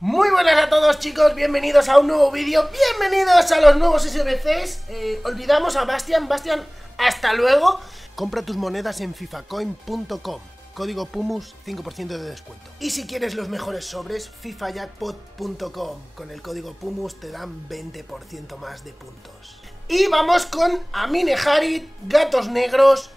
Muy buenas a todos chicos, bienvenidos a un nuevo vídeo, bienvenidos a los nuevos SBCs eh, Olvidamos a Bastian, Bastian, hasta luego. Compra tus monedas en fifacoin.com Código PUMUS, 5% de descuento. Y si quieres los mejores sobres, fifajackpot.com Con el código PUMUS te dan 20% más de puntos. Y vamos con Amine Harit, Gatos Negros,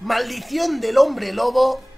Maldición del Hombre Lobo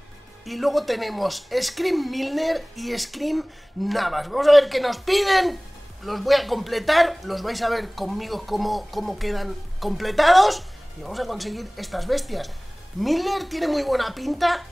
y luego tenemos Scream Milner y Scream Navas. Vamos a ver qué nos piden. Los voy a completar. Los vais a ver conmigo cómo, cómo quedan completados. Y vamos a conseguir estas bestias. Milner tiene muy buena pinta.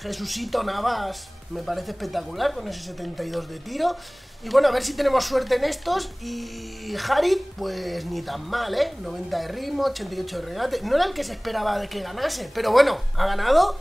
Jesucito Navas me parece espectacular con ese 72 de tiro. Y bueno, a ver si tenemos suerte en estos. Y Harit, pues ni tan mal, ¿eh? 90 de ritmo, 88 de regate. No era el que se esperaba de que ganase, pero bueno, ha ganado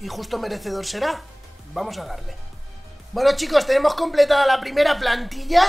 y justo merecedor será. Vamos a darle. Bueno chicos, tenemos completada la primera plantilla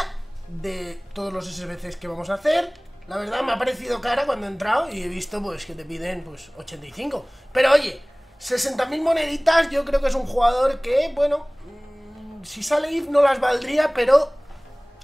de todos los SBCs que vamos a hacer. La verdad me ha parecido cara cuando he entrado y he visto pues que te piden pues 85. Pero oye, 60.000 moneditas yo creo que es un jugador que, bueno, mm, si sale IF no las valdría, pero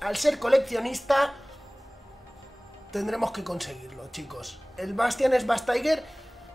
al ser coleccionista tendremos que conseguirlo, chicos. El Bastian es Bastiger.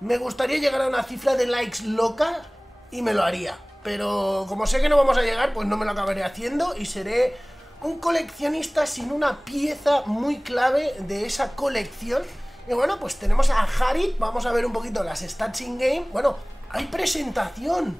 Me gustaría llegar a una cifra de likes loca y me lo haría. Pero como sé que no vamos a llegar, pues no me lo acabaré haciendo y seré un coleccionista sin una pieza muy clave de esa colección. Y bueno, pues tenemos a Harit, vamos a ver un poquito las stats in-game. Bueno, hay presentación.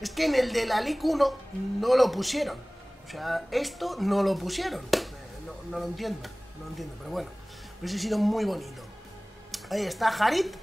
Es que en el de la League 1 no lo pusieron. O sea, esto no lo pusieron. Eh, no, no lo entiendo, no lo entiendo, pero bueno, hubiese sido muy bonito. Ahí está Harit,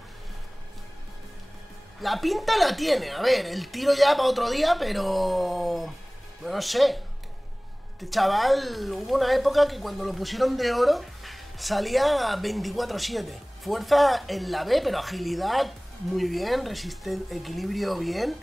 la pinta la tiene, a ver, el tiro ya para otro día, pero... No sé. Este chaval, hubo una época que cuando lo pusieron de oro salía 24-7. Fuerza en la B, pero agilidad muy bien, resistente, equilibrio bien.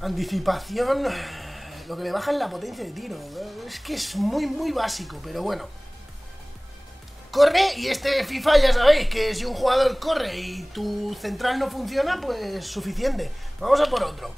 Anticipación, lo que le baja es la potencia de tiro. Es que es muy, muy básico, pero bueno. Corre y este FIFA ya sabéis que si un jugador corre y tu central no funciona, pues suficiente. Vamos a por otro.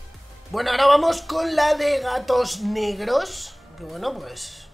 Bueno, ahora vamos con la de gatos negros. Que bueno, pues...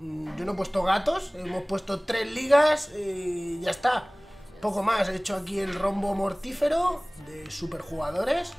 Mm, yo no he puesto gatos, hemos puesto tres ligas y ya está. Poco más, he hecho aquí el rombo mortífero de superjugadores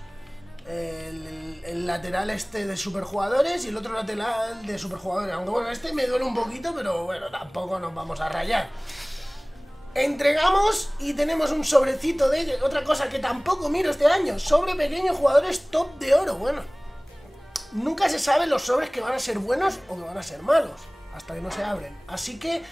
el, lateral este de superjugadores y el otro lateral de superjugadores. Aunque bueno, este me duele un poquito, pero bueno, tampoco nos vamos a rayar. Entregamos y tenemos un sobrecito de otra cosa que tampoco miro este año. Sobre pequeños jugadores top de oro. Bueno, nunca se sabe los sobres que van a ser buenos o que van a ser malos. Hasta que no se abren. Así que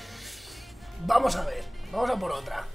vamos a ver. Vamos a por otra.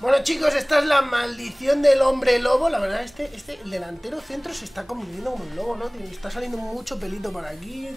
Bueno chicos, esta es la maldición del hombre lobo La verdad, este, este delantero centro se está convirtiendo como un lobo, ¿no? Está saliendo mucho pelito por aquí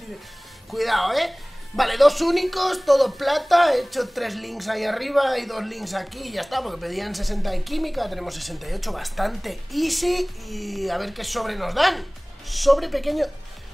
Cuidado, ¿eh? Vale, dos únicos, todo plata He hecho tres links ahí arriba y dos links aquí Y ya está, porque pedían 60 de química Tenemos 68, bastante easy Y a ver qué sobre nos dan Sobre pequeño...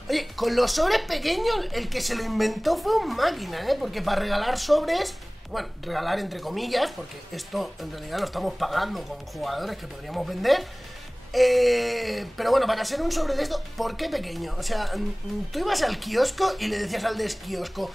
Oye, con los sobres pequeños, el que se lo inventó fue un máquina, ¿eh? Porque para regalar sobres bueno, regalar entre comillas, porque esto en realidad lo estamos pagando con jugadores que podríamos vender. Eh, pero bueno, para ser un sobre de esto, ¿por qué pequeño? O sea, tú ibas al kiosco y le decías al deskiosco,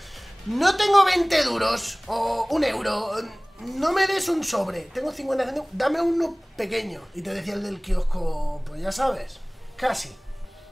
no tengo 20 duros o un euro, no me des un sobre, tengo 50 céntimos, dame uno pequeño. Y te decía el del kiosco, pues ya sabes, casi.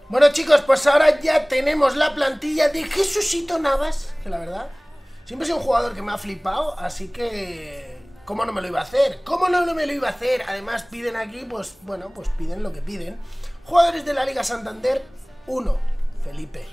Bueno chicos, pues ahora ya tenemos la plantilla de Jesucito Navas, que la verdad Siempre sido un jugador que me ha flipado, así que... ¿Cómo no me lo iba a hacer? ¿Cómo no me lo iba a hacer? Además piden aquí, pues bueno, pues piden lo que piden. Jugadores de la Liga Santander, 1. Felipe.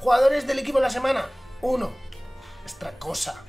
Jugadores del equipo de la semana, 1. cosa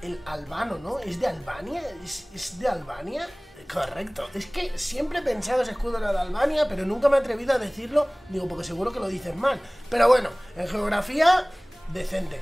El albano, ¿no? ¿Es de Albania? ¿Es, de Albania? Correcto. Es que siempre he pensado ese escudo era de Albania, pero nunca me he atrevido a decirlo, digo, porque seguro que lo dices mal. Pero bueno, en geografía, decente.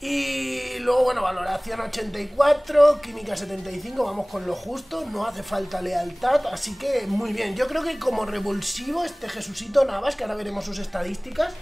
Y luego, bueno, valoración 84, química 75, vamos con lo justo, no hace falta lealtad, así que muy bien. Yo creo que como revulsivo este Jesucito Navas, que ahora veremos sus estadísticas,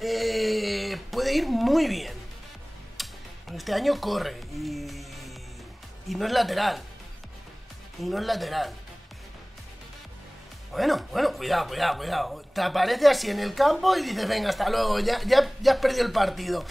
eh, puede ir muy bien. Este año corre y, y no es lateral. Y no es lateral. Bueno, bueno, cuidado, cuidado, cuidado. Te aparece así en el campo y dices, venga, hasta luego, ya, ya, ya has perdido el partido.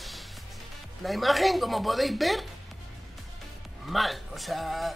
La imagen, como podéis ver, mal. O sea,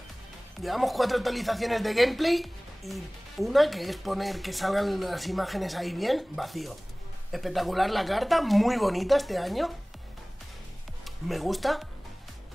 llevamos cuatro actualizaciones de gameplay y una que es poner que salgan las imágenes ahí bien, vacío. Espectacular la carta, muy bonita este año. Me gusta.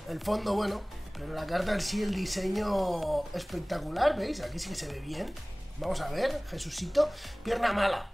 El fondo, bueno, pero la carta en sí, el diseño espectacular, ¿veis? Aquí sí que se ve bien. Vamos a ver, Jesucito. Pierna mala.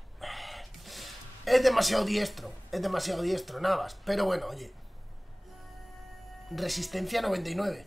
Es demasiado diestro, es demasiado diestro, Navas. Pero bueno, oye. Resistencia 99.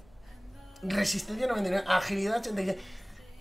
Resistencia 99. Agilidad 86.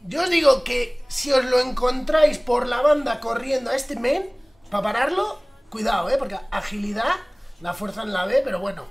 Yo os digo que si os lo encontráis por la banda corriendo a este men, para pararlo, cuidado, ¿eh? Porque agilidad, la fuerza en la B, pero bueno.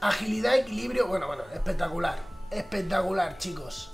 Agilidad, equilibrio, bueno, bueno, espectacular. Espectacular, chicos.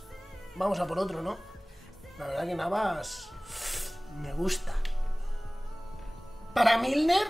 Vamos a por otro, ¿no? La verdad que Navas me gusta. Para Milner,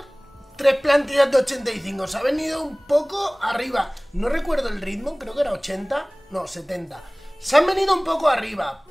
tres plantillas de 85. Se ha venido un poco arriba. No recuerdo el ritmo, creo que era 80. No, 70. Se han venido un poco arriba.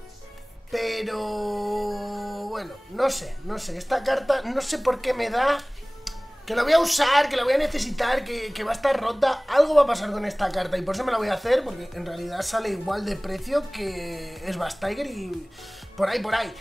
Pero... Bueno, no sé, no sé. Esta carta no sé por qué me da... Que la voy a usar, que la voy a necesitar, que, va a estar rota. Algo va a pasar con esta carta y por eso me la voy a hacer, porque en realidad sale igual de precio que es Bastiger y por ahí, por ahí.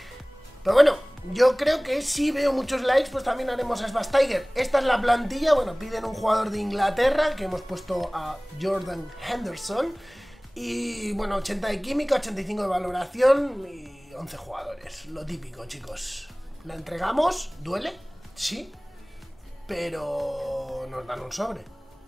Pero bueno, yo creo que si veo muchos likes, pues también haremos a Svastiger. Esta es la plantilla, bueno, piden un jugador de Inglaterra, que hemos puesto a Jordan Henderson. Y bueno, 80 de química, 85 de valoración y 11 jugadores. Lo típico, chicos. La entregamos, duele, sí, pero nos dan un sobre.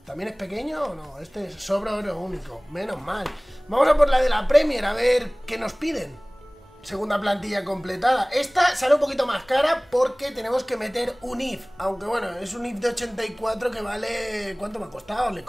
¿También es pequeño o no? Este es sobre oro único, menos mal. Vamos a por la de la Premier, a ver qué nos piden. Segunda plantilla completada. Esta sale un poquito más cara porque tenemos que meter un if. Aunque bueno, es un if de 84 que vale... ¿Cuánto me ha costado? Le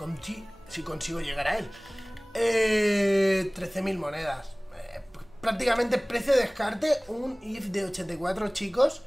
si consigo llegar a él. Eh, 13.000 monedas. Eh, prácticamente precio de descarte. Un if de 84, chicos.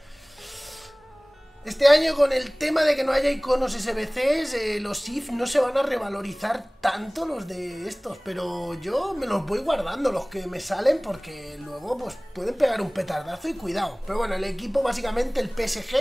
Este año con el tema de que no haya iconos SBCs, eh, los IF no se van a revalorizar tanto los de estos, pero yo me los voy guardando los que me salen porque luego pues pueden pegar un petardazo y cuidado. Pero bueno, el equipo básicamente el PSG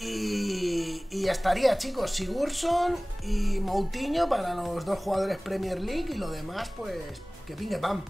y, y ya estaría chicos, Sigurdsson y Moutinho para los dos jugadores Premier League y lo demás pues que pingue pam.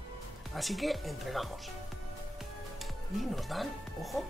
Así que entregamos. Y nos dan, ojo,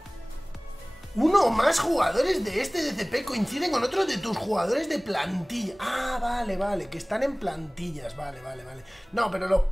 uno o más jugadores de este DCP coinciden con otros de tus jugadores de plantilla. Ah, vale, vale, que están en plantillas. Vale, vale, vale. No, pero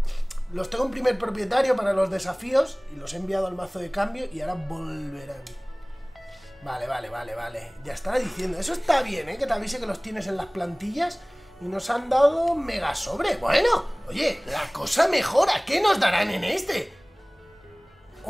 los tengo en primer propietario para los desafíos y los he enviado al mazo de cambio y ahora volverán. Vale, vale, vale, vale. Ya estaba diciendo. Eso está bien, ¿eh? Que te avise que los tienes en las plantillas y nos han dado mega sobre. Bueno, oye, la cosa mejora. ¿Qué nos darán en este?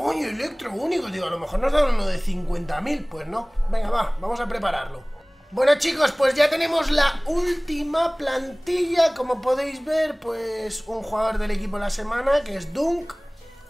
¡Oye, electro único! Digo, a lo mejor nos dan uno de 50.000. Pues no. Venga, va, vamos a prepararlo. Bueno chicos, pues ya tenemos la última plantilla Como podéis ver, pues un jugador del equipo de la semana Que es Dunk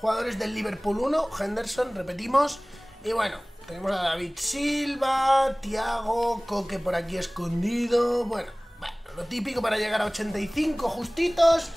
Jugadores del Liverpool 1, Henderson, repetimos Y bueno, tenemos a David Silva, Tiago, Coque por aquí escondido Bueno, bueno, lo típico para llegar a 85 justitos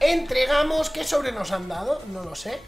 Entregamos, ¿qué sobre nos han dado? No lo sé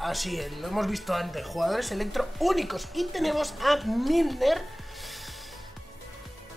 Así, lo hemos visto antes, jugadores electro únicos. Y tenemos a Milner,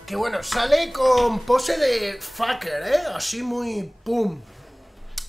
que bueno, sale con pose de fucker, ¿eh? Así muy pum.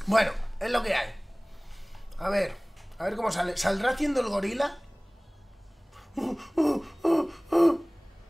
Bueno, es lo que hay. A ver, a ver cómo sale. ¿Saldrá haciendo el gorila?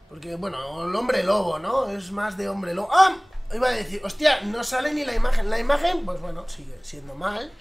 Porque, bueno, el hombre lobo, ¿no? Es más de hombre lobo. ¡Ah! Iba a decir, hostia, no sale ni la imagen. La imagen, pues bueno, sigue siendo mal.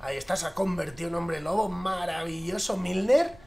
Ahí está, se ha convertido en hombre lobo. Maravilloso, Milner.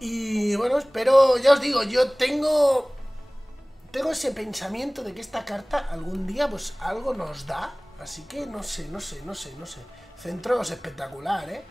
Y bueno, espero, ya os digo, yo tengo... Tengo ese pensamiento de que esta carta algún día pues algo nos da. Así que no sé, no sé, no sé, no sé. Centros espectacular, ¿eh?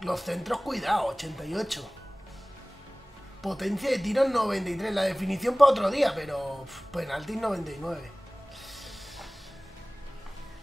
Los centros, cuidado, 88. Potencia de tiro 93. La definición para otro día, pero penalti 99.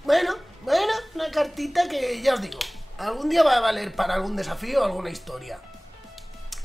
Bueno, bueno, una cartita que ya os digo, algún día va a valer para algún desafío o alguna historia.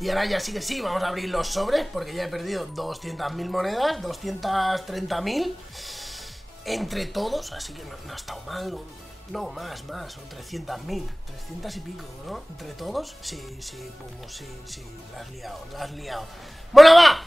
Y ahora ya sí que sí, vamos a abrir los sobres porque ya he perdido 200.000 monedas, 230.000 entre todos, así que no, ha estado mal. No, más, más, son 300.000, 300 y pico, ¿no? Entre todos, sí, sí, Pumus, sí, sí, la has liado, la has liado. Bueno, va,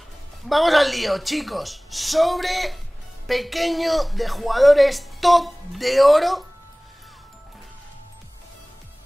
vamos al lío, chicos. Sobre pequeño de jugadores top de oro.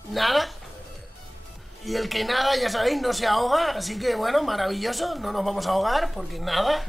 Nada. Y el que nada, ya sabéis, no se ahoga. Así que bueno, maravilloso. No nos vamos a ahogar porque nada.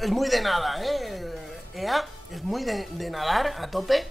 Es muy de nada, ¿eh? EA es muy de nadar a tope.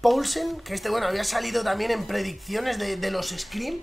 Paulsen, que este, bueno, había salido también en predicciones de, los Scream,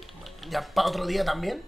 ya para otro día también.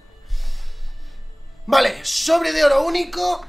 Vale, sobre de oro único.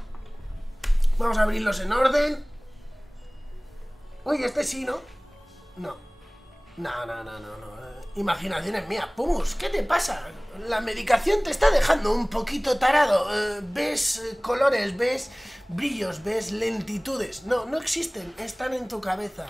Vamos a abrirlos en orden. Uy, este sí, ¿no? No. No, no, no, no, no. Imaginaciones mías. Pumus, ¿qué te pasa? La medicación te está dejando un poquito tarado. Eh, ves eh, colores, ves brillos, ves lentitudes. No, no existen. Están en tu cabeza.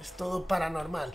Es todo paranormal.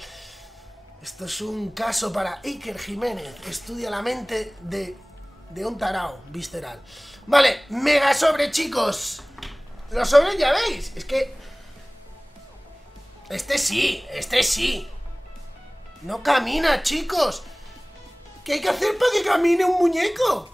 Esto es un caso para Iker Jiménez. Estudia la mente de, de un tarao visceral. Vale, mega sobre, chicos. Los sobres ya veis. Es que... Este sí, este sí. No camina, chicos. ¿Qué hay que hacer para que camine un muñeco?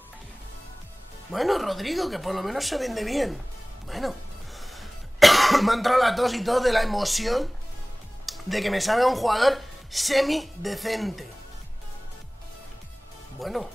Bueno, Rodrigo, que por lo menos se vende bien. Bueno. Me ha entrado la tos y todo de la emoción de que me salga un jugador semi-decente. Bueno.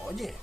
Oye.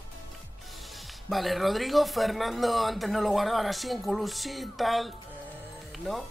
Vale, Rodrigo, Fernando, antes no lo guardaba, ahora sí, en Culusi, tal. Eh, no.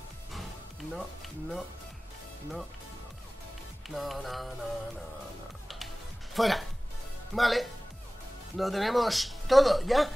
No, no, no. No, no, no, no, no. Fuera. Vale. Lo tenemos todo ya.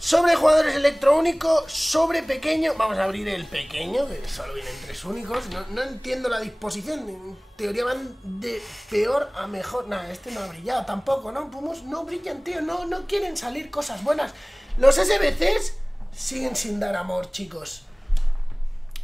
Sobre jugadores electroúnicos, sobre pequeño. Vamos a abrir el pequeño, que solo vienen tres únicos. No, entiendo la disposición. En teoría van de peor a mejor. Nada, este no ha brillado tampoco, ¿no? Pumos no brillan, tío. No, no quieren salir cosas buenas. Los SBCs siguen sin dar amor, chicos.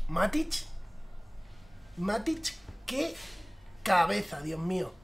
Matic. Matic, qué cabeza, Dios mío.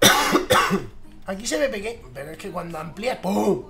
Aquí se ve pequeño, pero es que cuando amplía, ¡pum!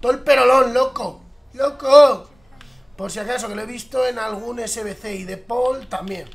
Todo el perolón, loco. ¡Loco! Por si acaso, que lo he visto en algún SBC y de Paul también.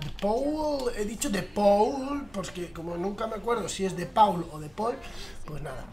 De Paul, he dicho de Paul, porque como nunca me acuerdo si es de Paul o de Paul, pues nada.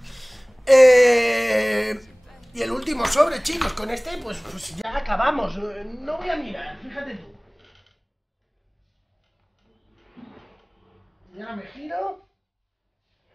Eh, y el último sobre, chicos, con este, pues, pues ya acabamos. No voy a mirar, fíjate tú. Ya me giro.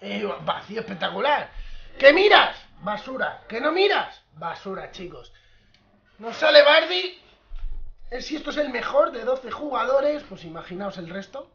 Eh, vacío espectacular. ¿Qué miras? Basura. ¿Que no miras? Basura, chicos. Nos sale Bardi. Eh, si esto es el mejor de 12 jugadores, pues imaginaos el resto.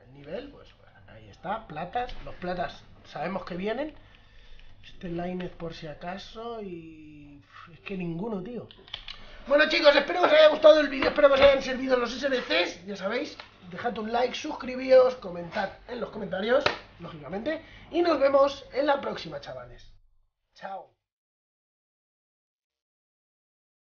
El nivel, pues ahí está. Platas. Los platas sabemos que vienen. Este line es por si acaso. Y. Es que ninguno, tío. Bueno chicos, espero que os haya gustado el vídeo, espero que os hayan servido los SBCs, ya sabéis, dejad un like, suscribíos, comentad en los comentarios, lógicamente, y nos vemos en la próxima, chavales. Towel